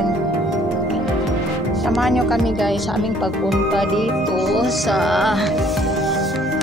ngayon. Samahan nyo kami guys sa aming pagpunta dito sa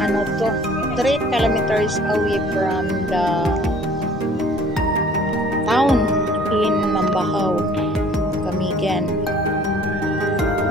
ano to 3 kilometers away from the town in Mambahaw, Camigan.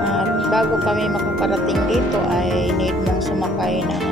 At bago kami makakarating dito ay need mong sumakay ng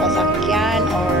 sasakyan or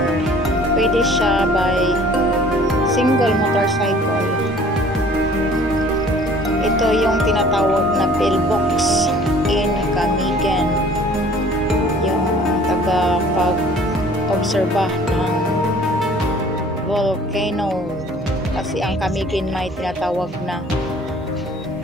pwede siya by single motorcycle. Ito yung tinatawag na pillbox in Camigan. Yung taga pag-obserba ng volcano. Kasi ang Camigan may tinatawag na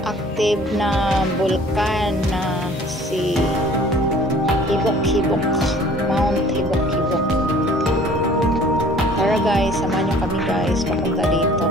active na vulkan na si Hibok-Hibok. Mount Hibok-Hibok. Tara guys, samahan nyo kami guys papunta dito.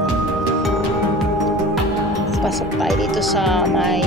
Pasok tayo dito sa may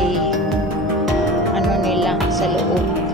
ano nila sa loob.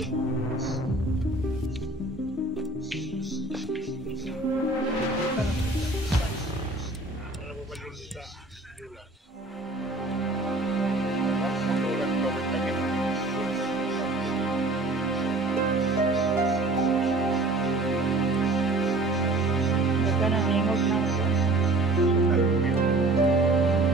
Thank you.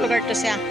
lugar to siya.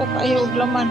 ko kayo og laman.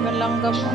Galanggam mo.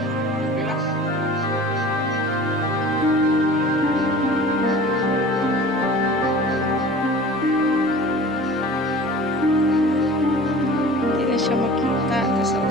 Hindi na siya makita. Tapos ako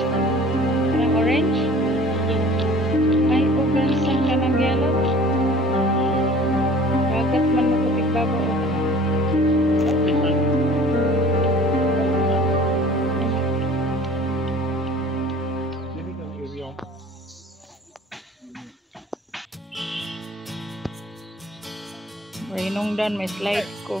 May inungdan, may slide ko.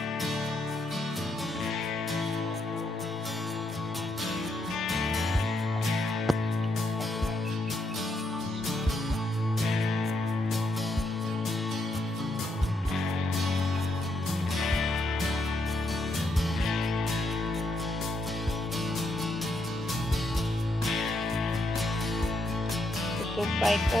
tinupay ko.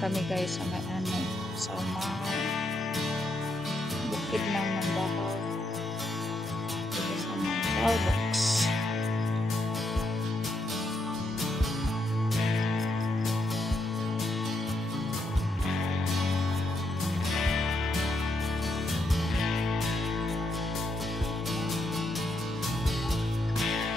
Kami guys sa may ano, sa mga bukid ng Mandahaw. Dito sa mga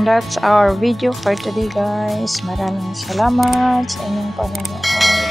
And that's our video for today guys. Maraming salamat sa inyong panonood.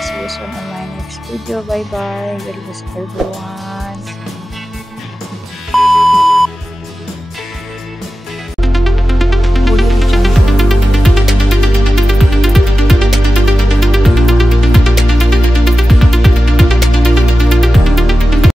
See you soon on my next video. Bye bye. God bless everyone.